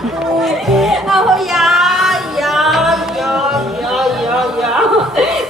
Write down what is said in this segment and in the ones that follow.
अहो या या या या या या.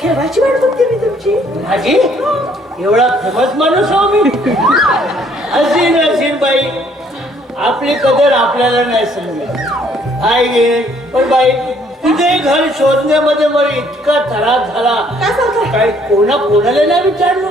केव्हाची वाट बघते मी तुमची? एवढा फेमस माणूस आहो मी. असीन असीन बाई आपली कदर आपल्याला नाही समजली आहे गे पण बाई तुझे घर शोधण्यामध्ये मला इतका त्रास झाला. काय सांगताय? काय कोणा कोणाला नाही विचारलं?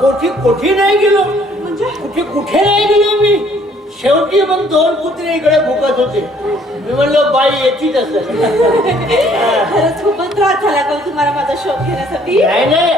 कोठी कोठी नाही गेलो. म्हणजे? कुठे कुठे नाही गेलो मी? शेवटी मग दोन कुत्रे इकडे भुकत होते. मी म्हणलो बाई येतीच असत खरंच खूपच त्रास झाला का तुम्हाला माझा शोध घेण्यासाठी. नाही नाही.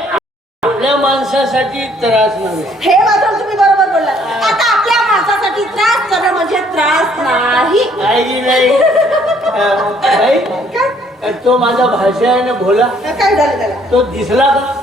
आपल्या माणसासाठी त्रास नव्हे. हे मात्र तुम्ही बरोबर बोललात. आता आपल्या माणसासाठी त्रास करणं म्हणजे त्रास नाही. आहे की नाही बाई, काय तो माझा भाषा आहे ना भोला काय झालं त्याला? तो दिसला का?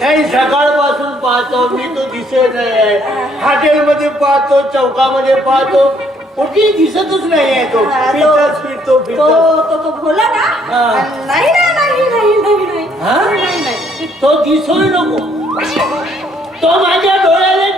नाही सकाळपासून पाहतो मी तो दिसत नाही हॉटेलमध्ये पाहतो चौकामध्ये पाहतो. कुठे दिसतच नाही आहे तो. हा, तो- फिरतोच फिरतो तो फिरतो. तो तो भोला ना. हा. नाही ना नाही नाही नाही नाही. हा? नाही नाही तो दिसोय नको. तो माझ्या डोळ्याला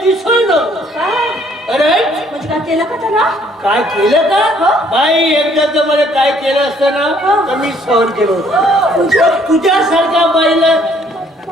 का? राईट म्हणजे काय केलं का त्याला? काय केलं हो. का बाई एकदा तर मला काय केलं असतं हो. ना तर मी सहन केलं होतं. पण तुझ्यासारख्या बाईला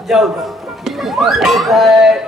जाऊ दे. हे काय?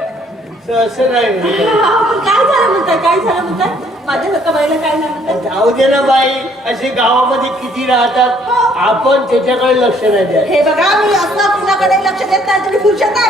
असं नाही. हा, काय झालं म्हणताय? काय झालं म्हणताय? माझ्यासारखं बाईला काय जाऊ दे ना बाई असे गावामध्ये किती राहतात आपण त्याच्याकडे लक्ष नाही द्या हे बघा मी असं कुणाकडे लक्ष देत नाही तुम्ही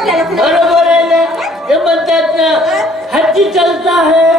नाही आपल्याला? बरोबर. हे ना चलता है।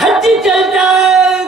हत्ती चलता है।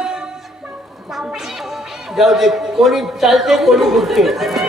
जाऊ दे कोणी चालते कोणी बुडते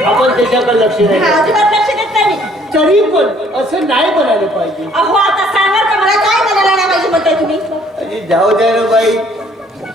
आपण त्याच्याकडे लक्ष नाही. अजिबात लक्ष देत नाही. तरी पण असं नाही बनायला पाहिजे. अहो आता सांगा का मला काय म्हणायला नाही पाहिजे म्हणताय तुम्ही? अरे जाऊ द्या ना बाई.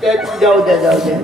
त्यात जाऊ द्या जाऊ द्या.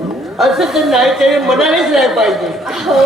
असं तर नाही तरी म्हणालेच नाही पाहिजे. हो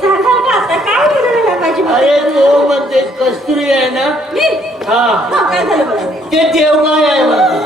सांगा आता काय पाहिजे अरे तो म्हणते कस्तुरी आहे ना? मी? हा. हा, काय झालं ते देवगाय आहे म्हणते.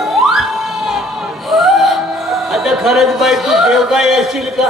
आता खरंच बाई तू देवगाय असशील का?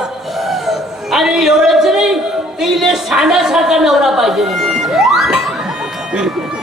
आणि एवढंच नाही ते इले साण्यासारखा नवरा पाहिजे म्हणे.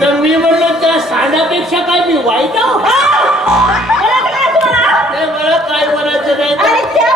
तर मी म्हणलो त्या साण्यापेक्षा काय मी वाईट आहो? म्हणायचं काय तुम्हाला? नाही, मला काय म्हणायचं नाही त्या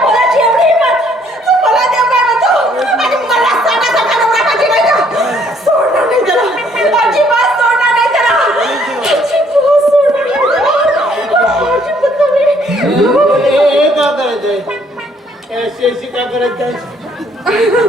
करायचंय अशी अशी का करायचं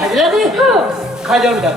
खाजला ते खाजवून टाक.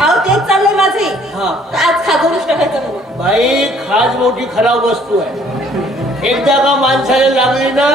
अहो तेच चाललंय माझे. हा. आज खाजवूनच टाकायचं म्हणून. बाई खाज मोठी खराब वस्तू आहे. एकदा का माणसाला लागली ना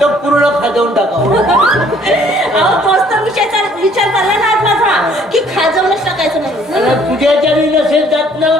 तर पूर्ण खाजवून टाकावं. अहो तोच तर विषय चाल- विचार चालला ना आज माझा की खाजवूनच टाकायचं म्हणून. आणि तुझ्याच्याने नसेल जात ना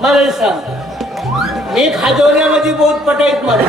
मला सांग. मी खाजवण्यामध्ये बहुत पटाईत मला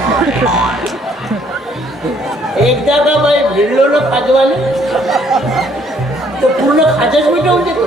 एकदा का बाई भिडलो ना खाजवाले तर पूर्ण खाजच मिटवून देतो.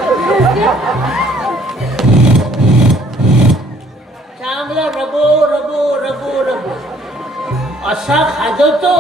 चांगला रबो रबो रबो रबो. असा खाजवतो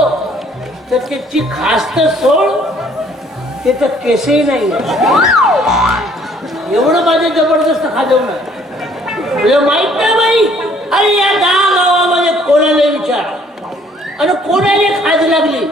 तर त्याची खास तर सोड ते तर केसही नाही. एवढं माझं जबरदस्त खाजवणं. माहीत माहीत नाही बाई? अरे या दहा गावामध्ये कोणाला विचार. आणि कोणाला खाज लागली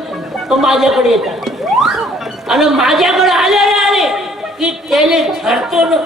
तो माझ्याकडे येतात. आणि माझ्याकडे आले आले की त्याने झडतो ना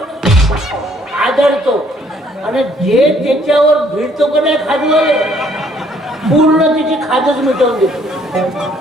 आदरतो. आणि जे त्याच्यावर भिडतो का नाही खाजवाले पूर्ण तिची खाजच मिटवून देतो.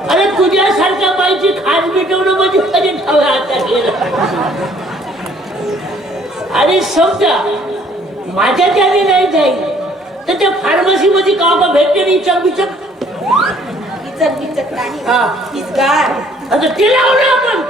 अरे तुझ्यासारख्या बाईची खाज मिटवणं म्हणजे कधी ठेवा आता गेलं समजा माझ्या त्याने नाही जाईल. तर त्या फार्मसी मध्ये का का भेटते नाही? चक बिचक. इचक बिचक नाही. हा. इचगार आता ते लावू ना आपण.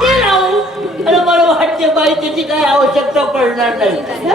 ते लावू. अरे मला वाटते बाई त्याची काय आवश्यकता पडणार नाही.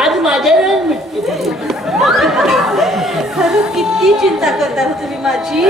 आज माझ्या नाही मिटते. खरं किती चिंता करता हो तुम्ही माझी.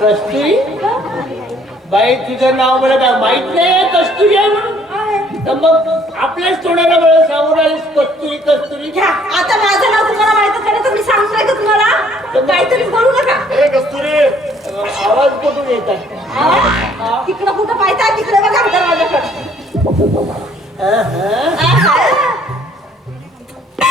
कस्तुरी? बाई तुझं नाव मला काय माहीत नाही कस्तुरी आहे म्हणून. तर मग आपल्याच तोंडाला वेळ सांगून आलीस कस्तुरी कस्तुरी. घ्या. आता माझं नाव तुम्हाला माहीत झालं तर मी सांगून का तुम्हाला काहीतरी करू नका. ए कस्तुरी. आवाज कुठून येत आहे? तिकडं कुठं पाहिजे तिकडे बघा आता माझ्याकडे.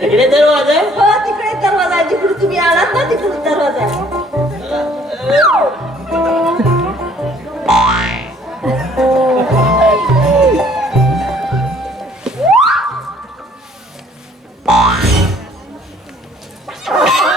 तिकडे हो? दरवाजा हो तिकडे दरवाजा जिकडून तुम्ही आलात ना तिकडे दरवाजा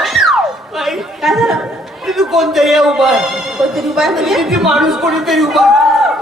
काय झालं तिथे कोणतरी आहे उभा आहे. कोणतरी उपाय म्हणजे तिथे माणूस कोणीतरी उभा.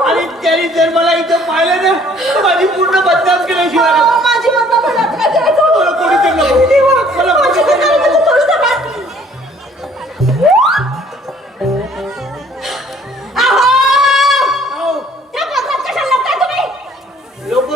आणि त्याने जर मला इथं पाहिलं ना माझी पूर्ण बदनाम केल्याशिवाय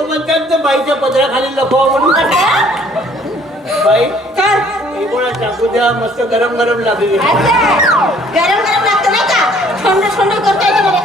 लोक म्हणतात तर बाईच्या पदराखाली लपवा म्हणून बाई काय? हे कोणा टाकू द्या मस्त गरम गरम लागली गरम गरम लागतं नाही का? थंड थंड करता येतं मला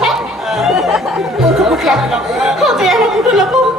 कुठला कुठं लपवू?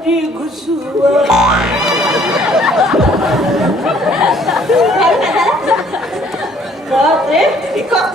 कोटी घुसू काय काय झालं? का ते? इकडं.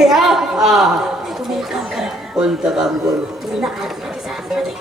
या. आ तुम्ही एक काम करा कोणतं काम करू? तुम्ही ना आतमध्ये जा, आतमध्ये.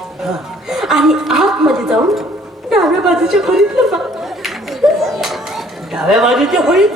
आणि आतमध्ये जाऊन डाव्या बाजूच्या खोलीत लपा डाव्या बाजूची होळी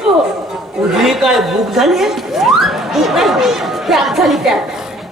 उजवी काय बुक झाली आहे? नाही, त्याग झाली त्याग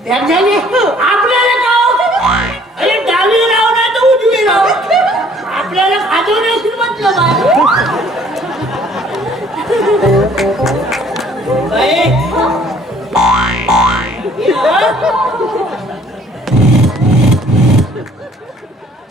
त्यात झाली आपल्याला अरे डावी राव नाही तर उजवी राव. आपल्याला खाजवण्याशी म्हटलं बाई.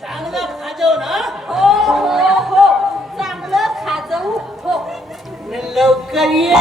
चांगलं खाजव ना हो हो हो. चांगलं खाजवू हो. लवकर ये.